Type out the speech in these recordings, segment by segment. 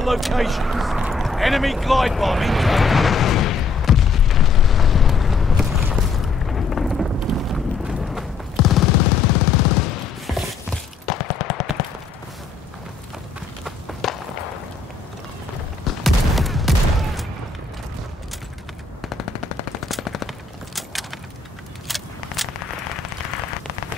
locations. Enemy glide bomb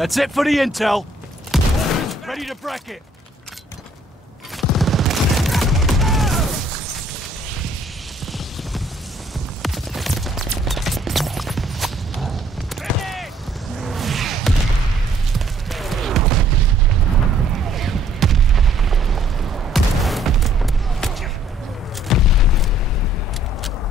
That's it for the intel. Ready to bracket.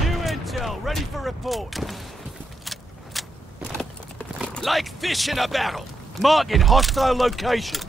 New intel, ready for report. Like fish in a barrel. Marking hostile locations.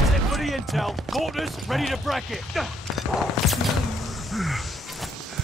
That's it for the Mortars, ready to bracket.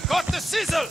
Got the sizzle.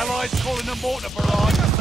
Allies calling a mortar barrage.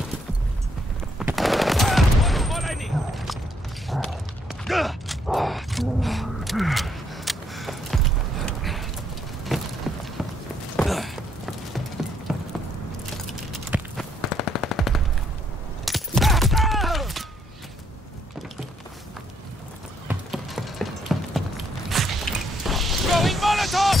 Get up!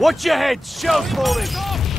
Watch your head! Shells falling!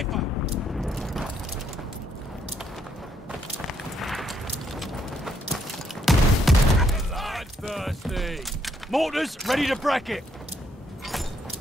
Cipher! Bloodthirsty. Mortars, ready to bracket.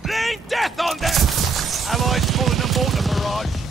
Rain death on them! Allies calling a mortar barrage.